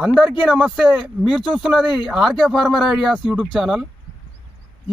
అందరికీ నమస్తే. మీరు చూస్తున్నది RK farmer ideas YouTube channel.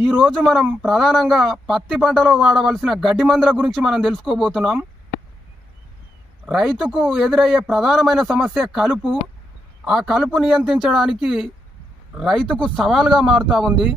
ఈరోజు మనం ప్రధానంగా పత్తి పంటలో వాడవలసిన గడ్డి మందుల గురించి మనం తెలుసుకోబోతున్నాం. రైతుకు ఎదురయ్యే ప్రధానమైన సమస్య కలుపు. ఆ కలుపు నియంత్రించడానికి రైతుకు సవాల్గా మారుతూ ఉంది.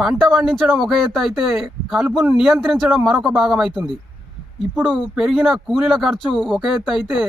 పంట పండించడం ఒక ఎత్తు అయితే కలుపును నియంత్రించడం మరొక భాగం అవుతుంది. ఇప్పుడు పెరిగిన కూలీల ఖర్చు ఒక ఎత్తు అయితే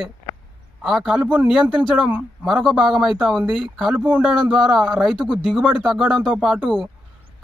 ఆ కలుపును నియంత్రించడం మరొక భాగం ఉంది. కలుపు ఉండడం ద్వారా రైతుకు దిగుబడి తగ్గడంతో పాటు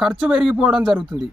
ఖర్చు పెరిగిపోవడం జరుగుతుంది.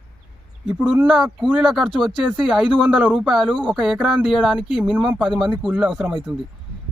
ఇప్పుడున్న కూలీల ఖర్చు వచ్చేసి ఐదు వందల రూపాయలు ఒక ఎకరాన్ని తీయడానికి మినిమం పది మంది కూలీలు అవసరమవుతుంది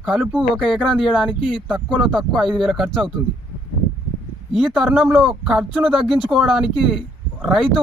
కలుపు ఒక ఎకరాన్ని తీయడానికి తక్కువలో తక్కువ ఐదు వేల ఖర్చు అవుతుంది. ఈ తరుణంలో ఖర్చును తగ్గించుకోవడానికి రైతు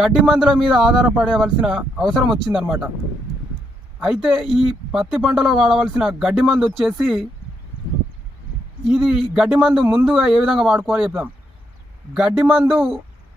గడ్డి మందుల మీద ఆధారపడవలసిన అవసరం వచ్చిందనమాట అయితే ఈ పత్తి పంటలో వాడవలసిన గడ్డి మందు వచ్చేసి ఇది గడ్డి మందు ముందుగా ఏ విధంగా వాడుకోవాలో చెప్తాం గడ్డి మందు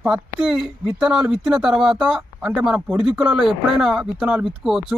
పత్తి విత్తనాలు విత్తిన తర్వాత అంటే మనం పొడి దిక్కులలో ఎప్పుడైనా విత్తనాలు విత్తుకోవచ్చు.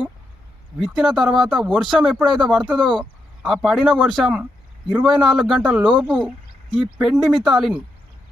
విత్తిన తర్వాత వర్షం ఎప్పుడైతే పడుతుందో ఆ పడిన వర్షం ఇరవై నాలుగు గంటల లోపు ఈ పెండిమితాలిన్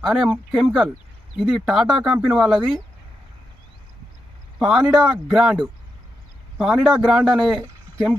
అనే కెమికల్ ఇది టాటా కంపెనీ వాళ్ళది పానిడా గ్రాండ్ పానిడా గ్రాండ్ అనే కెం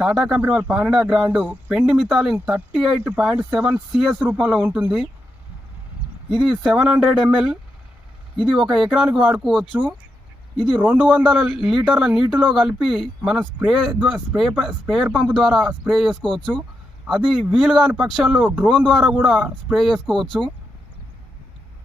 టాటా కంపెనీ వాళ్ళ Panida grand pendimethalin thirty eight point seven CS రూపంలో ఉంటుంది. ఇది సెవెన్ హండ్రెడ్ ఎంఎల్. ఇది ఒక ఎకరానికి వాడుకోవచ్చు. ఇది రెండు వందల లీటర్ల నీటిలో కలిపి మనం స్ప్రే స్ప్రే ప- స్ప్రేయర్ పంప్ ద్వారా స్ప్రే చేసుకోవచ్చు. అది వీలు కాని పక్షంలో డ్రోన్ ద్వారా కూడా స్ప్రే చేసుకోవచ్చు.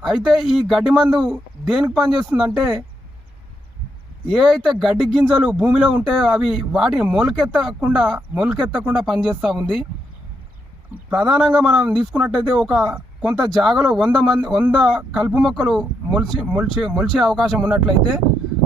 అయితే ఈ గడ్డి మందు దేనికి పనిచేస్తుందంటే ఏ అయితే గడ్డి గింజలు భూమిలో ఉంటాయో అవి వాటిని మొలకెత్తకుండా మొలకెత్తకుండా పనిచేస్తూ ఉంది. ప్రధానంగా మనం తీసుకున్నట్టయితే ఒక కొంత జాగలో వంద మంది వంద కలుపు మొక్కలు మొలిచి మొలిచే మొలిచే అవకాశం ఉన్నట్లయితే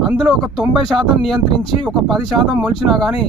అందులో ఒక తొంభై శాతం నియంత్రించి ఒక పది శాతం మొలిచినా కానీ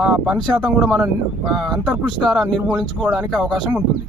ఆ పని శాతం కూడా మనం అంతర్కృషి ద్వారా నిర్మూలించుకోవడానికి అవకాశం ఉంటుంది.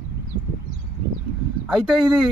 అయితే ఇది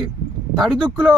తడిదుక్కులో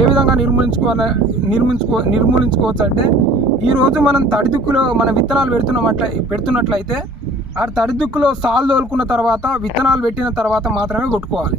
ఏ విధంగా నిర్మూలించుకోవాలి నిర్మించుకో నిర్మూలించుకోవచ్చు అంటే ఈరోజు మనం తడిదుక్కులో మన విత్తనాలు పెడుతున్నట్ల పెడుతున్నట్లయితే ఆ తడిదుక్కులో సాల్ తోలుకున్న తర్వాత విత్తనాలు పెట్టిన తర్వాత మాత్రమే కొట్టుకోవాలి.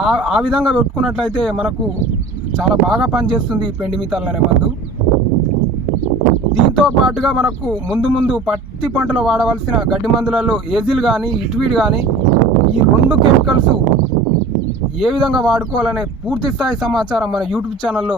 ఆ ఆ విధంగా పెట్టుకున్నట్లయితే మనకు చాలా బాగా పనిచేస్తుంది పెండి మితాలు అనే మందు. దీంతో పాటుగా మనకు ముందు ముందు పత్తి పంటలో వాడవలసిన గడ్డి మందులలో ఏజిల్ కానీ ఇట్వీడ్ కానీ ఈ రెండు కెమికల్స్ ఏ విధంగా వాడుకోవాలనే పూర్తి స్థాయి సమాచారం మన యూట్యూబ్ ఛానల్లో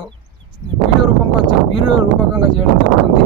వీడియో రూపంగా వచ్చి వీడియో రూపకంగా చేయడం జరుగుతుంది.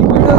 ఈ వీడియో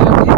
చేయండి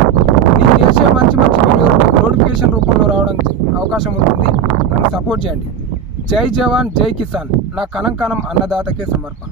నేను చేసే మంచి మంచి వీడియోలు నోటిఫికేషన్ రూపంలో రావడం అవకాశం ఉంటుంది. నన్ను సపోర్ట్ చేయండి. జై జవాన్ జై కిసాన్. నా కనం కనం అన్నదాతకే సమర్పణ.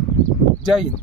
జై హింద్.